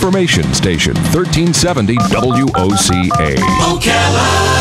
Information Station 1370 WOCA. Ocala.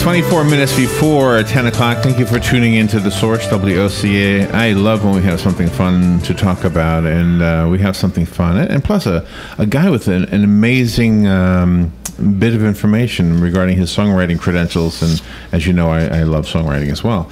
24 minutes before 10 o'clock. Thank you for tuning into the Source WOCA. I love when we have something fun to talk about, and uh, we have something fun, and plus a, a guy with an, an amazing um, bit of information regarding his songwriting credentials. And as you know, I, I love songwriting as well.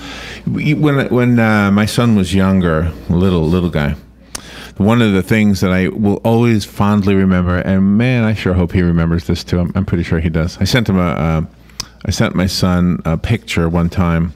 When when uh, my son was younger, little little guy, one of the things that I will always fondly remember, and man, I sure hope he remembers this too. I'm, I'm pretty sure he does. I sent him a, I sent my son a picture one time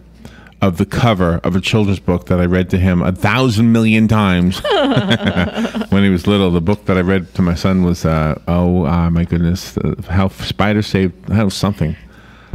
of the cover of a children's book that I read to him a thousand million times when he was little. The book that I read to my son was, uh, oh uh, my goodness, uh, how Spider saved, how something.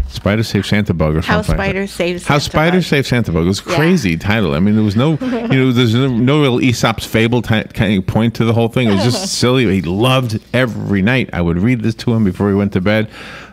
Spider Saved Santa Bug or How something. like Spider that. Saved How Santa Spider Bug. Saved Santa Bug. It was a Yeah. crazy title. I mean, there was no, you know, there's no, no real Aesop's fable kind of point to the whole thing. It was just silly. He loved every night. I would read this to him before he went to bed.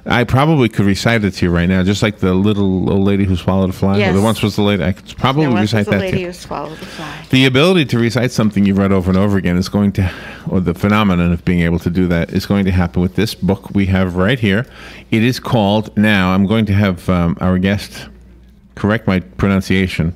I probably could recite it to you right now, just like the little old lady who swallowed a fly. Yes. There once was the lady. I could probably There recite was a that to lady you. who swallowed a fly. The ability to recite something you've read over and over again is going to, or the phenomenon of being able to do that is going to happen with this book we have right here. It is called, now I'm going to have um, our guest correct my pronunciation.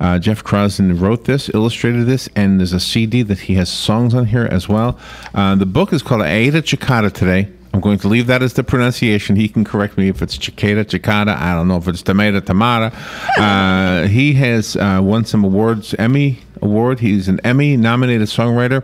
Uh, Jeff Crossan wrote this, illustrated this, and there's a CD that he has songs on here as well. Uh, the book is called Aida Chicada today. I'm going to leave that as the pronunciation. He can correct me if it's cicada, cicada. I don't know if it's tomato, tomato. Uh, he has uh, won some awards, Emmy Award. He's an Emmy nominated songwriter.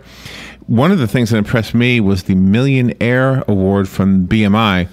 One of the things that impressed me was the Millionaire Award from BMI,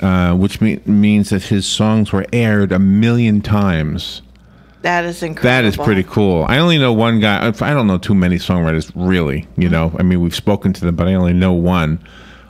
uh, which me- means that his songs were aired a million times. That is incredible. That is pretty cool. I only know one guy. I don't know too many songwriters, really. You know, I mean, we've spoken to them, but I only know one.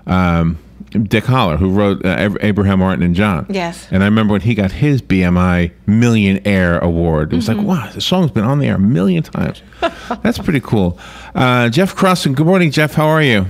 Um, Dick Holler, who wrote uh, Abraham Martin and John. Yes. And I remember when he got his BMI Millionaire Award. It was like, wow, the song's been on the air a million times. That's pretty cool. Uh, Jeff Crossan, good morning, Jeff. How are you?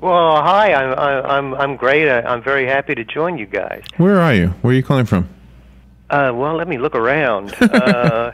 Well, hi. I'm I'm I'm great. I- I'm very happy to join you guys. Where are you? Where are you calling from? Uh, well, let me look around. uh,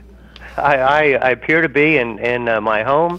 I, I I appear to be in in uh, my home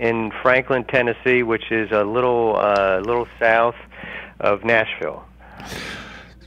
in Franklin, Tennessee, which is a little uh, little south of Nashville.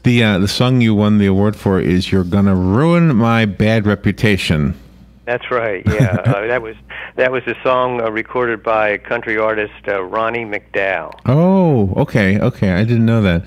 The uh, the song you won the award for is "You're Gonna Ruin My Bad Reputation." That's right. Yeah, uh, that was that was a song uh, recorded by country artist uh, Ronnie McDowell. Oh, okay, okay. I didn't know that.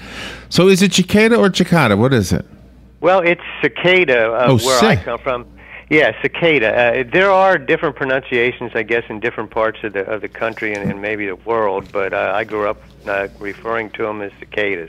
So is it cicada or cicada? What is it? Well, it's cicada uh, Oh, where I come from. Yeah, cicada. Uh, there are different pronunciations, I guess, in different parts of the of the country and, and maybe the world. But uh, I grew up uh, referring to them as cicadas,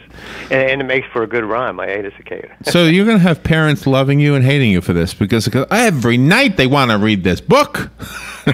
and, and it makes for a good rhyme. I ate a cicada. So you're gonna have parents loving you and hating you for this because every night they want to read this book,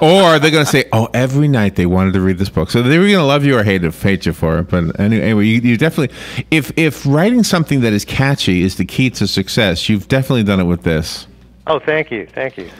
or they're gonna say, "Oh, every night they wanted to read this book." So they're gonna love you or hate hate you for it. But anyway, anyway you, you definitely, if if writing something that is catchy is the key to success, you've definitely done it with this. Oh, thank you, thank you.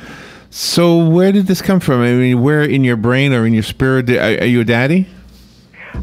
So where did this come from? I mean, where in your brain or in your spirit? Are, are you a daddy?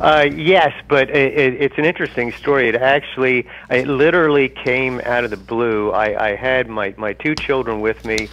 Uh, yes, but it, it, it's an interesting story. It actually, it literally came out of the blue. I, I had my, my two children with me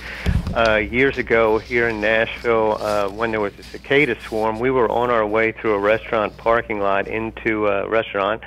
uh, years ago here in Nashville uh, when there was a cicada swarm. We were on our way through a restaurant parking lot into a restaurant.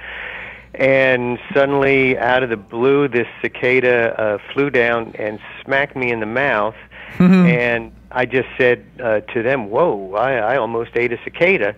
And suddenly, out of the blue, this cicada uh, flew down and smacked me in the mouth. And I just said uh, to them, "Whoa! I, I almost ate a cicada."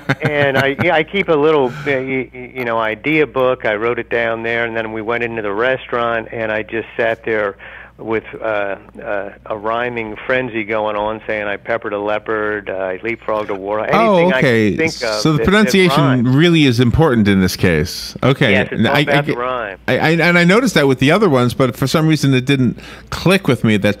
and I, yeah, I keep a little, uh, you know, idea book. I wrote it down there, and then we went into the restaurant, and I just sat there with uh, uh, a rhyming frenzy going on, saying I peppered a leopard, uh, I leapfrogged a war. Anything oh, I okay. could think of so the that- that pronunciation rhymed. really is important in this case. Okay. Yes, it's all I, about I, the rhyme. I, I, and I noticed that with the other ones, but for some reason it didn't click with me that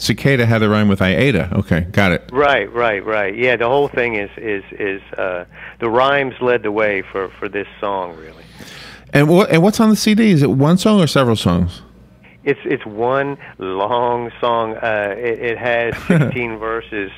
cicada had a rhyme with Iada. Okay, got it. Right, right, right. Yeah, the whole thing is is is uh, the rhymes led the way for for this song, really. And what and what's on the CD? Is it one song or several songs? It's it's one long song. Uh, it, it has 16 verses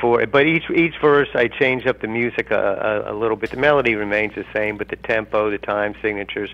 for but each each verse I change up the music a, a, a little bit. The melody remains the same, but the tempo, the time signatures,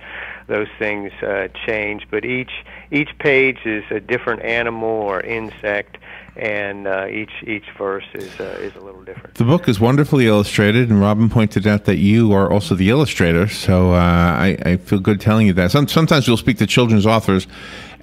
those things uh, change. But each each page is a different animal or insect, and uh, each each verse is uh, is a little different. The book is wonderfully illustrated, and Robin pointed out that you are also the illustrator. So uh, I, I feel good telling you that. Some, sometimes we'll speak to children's authors,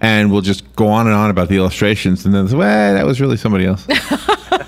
and we'll just go on and on about the illustrations, and then say, well, that was really somebody else.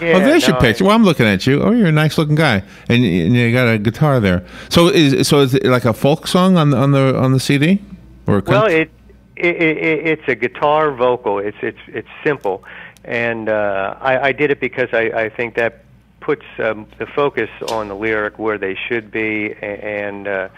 Yeah, oh, there's your picture. Well, I'm looking at you. Oh, you're a nice looking guy, and, and you got a guitar there. So is so is it like a folk song on the on the on the CD, or a Well, country- it, it, it it's a guitar vocal. It's it's it's simple, and uh, I, I did it because I, I think that puts um, the focus on the lyric where they should be, and uh,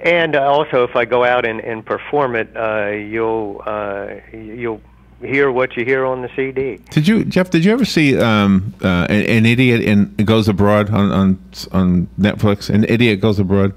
and also if I go out and, and perform it, uh, you'll uh, you'll hear what you hear on the CD. Did you, Jeff? Did you ever see um, uh, an, an idiot in goes abroad on on on Netflix? An idiot goes abroad.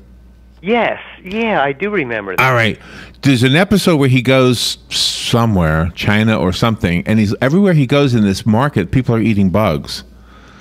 Yes, yeah, I do remember that. All right. There's an episode where he goes somewhere, China or something, and he's everywhere he goes in this market, people are eating bugs.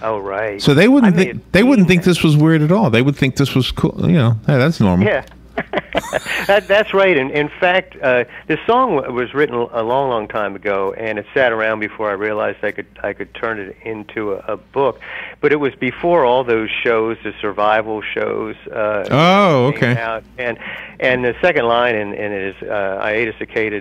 Oh, right. So they wouldn't think they wouldn't think this was weird at all. They would think this was cool. You know, hey, that's normal. Yeah. that, that's right. And in fact, uh, this song was written a long, long time ago, and it sat around before I realized I could I could turn it into a, a book. But it was before all those shows, the survival shows. Uh, Oh, okay. Out. And and the second line in, in it is, uh, "I ate a cicada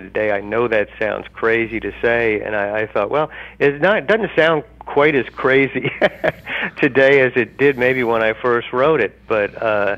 today." I know that sounds crazy to say, and I, I thought, well, it's not. It doesn't sound quite as crazy today as it did maybe when I first wrote it, but. uh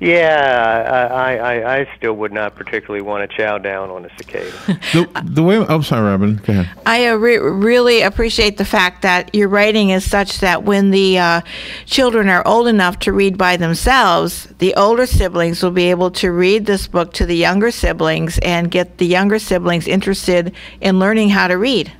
yeah, I, I, I still would not particularly want to chow down on a cicada. The, the way I'm sorry, Robin. Go ahead. I uh, re- really appreciate the fact that your writing is such that when the uh, children are old enough to read by themselves, the older siblings will be able to read this book to the younger siblings and get the younger siblings interested in learning how to read.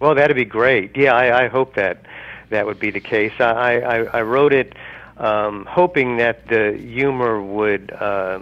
Well, that'd be great. Yeah, I, I hope that that would be the case. I, I, I wrote it um, hoping that the humor would uh,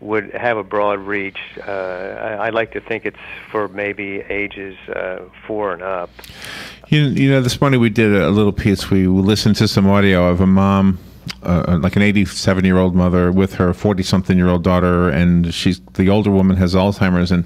would have a broad reach. Uh, I, I like to think it's for maybe ages uh, four and up. You, you know, this morning we did a little piece. We listened to some audio of a mom, uh, like an 87 year old mother with her 40 something year old daughter, and she's the older woman has Alzheimer's. And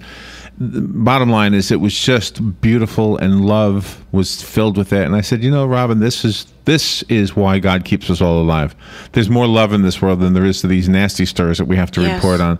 the bottom line is, it was just beautiful, and love was filled with it. And I said, you know, Robin, this is this is why God keeps us all alive. There's more love in this world than there is to these nasty stirs that we have to Yes. report on.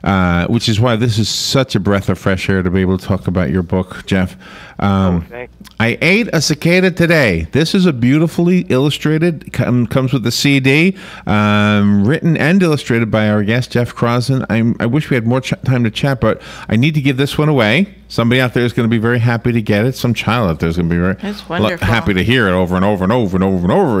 Uh, which is why this is such a breath of fresh air to be able to talk about your book, Jeff. Um, Oh, I ate a cicada today. This is a beautifully illustrated, com- comes with the CD, um, written and illustrated by our guest, Jeff Crossan. I'm, I wish we had more ch- time to chat, but I need to give this one away. Somebody out there is going to be very happy to get it. Some child out there is going to be very That's happy to hear it over and over and over and over and over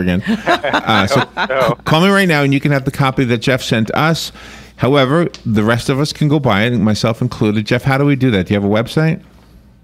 again. uh, so call me right now and you can have the copy that Jeff sent us. However, the rest of us can go buy it, myself included. Jeff, how do we do that? Do you have a website?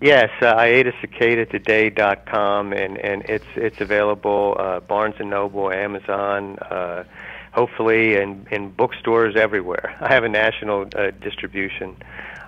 Yes, uh, I ate a cicada today.com, and and it's it's available uh, Barnes and Noble, Amazon, uh, hopefully, and in bookstores everywhere. I have a national uh, distribution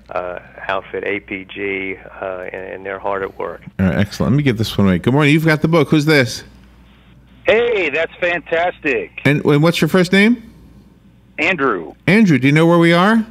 uh, outfit, APG, uh, and, and they're hard at work. All right, excellent. Let me get this one right. Good morning. You've got the book. Who's this? Hey, that's fantastic. And, and what's your first name? Andrew, Andrew. Do you know where we are?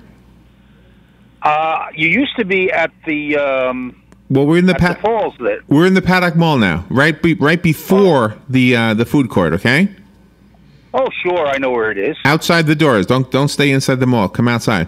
uh, you used to be at the um, Well, we're in the, at the falls that we're in the Paddock Mall now, right? Be- right before the uh, the food court. Okay, Oh, sure, I know where it is. outside the doors. Don't don't stay inside the mall. Come outside.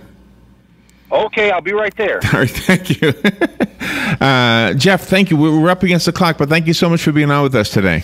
Okay, I'll be right there. All right. Thank you, uh, Jeff. Thank you. We're we're up against the clock, but thank you so much for being on with us today.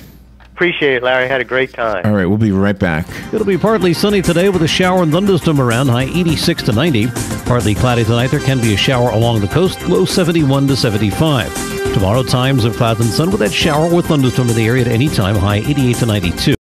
Appreciate it, Larry. Had a great time. All right, we'll be right back. It'll be partly sunny today with a shower and thunderstorm around, high 86 to 90. Partly cloudy tonight. There can be a shower along the coast, low 71 to 75. Tomorrow, times of clouds and sun with that shower or thunderstorm in the area at any time, high 88 to 92.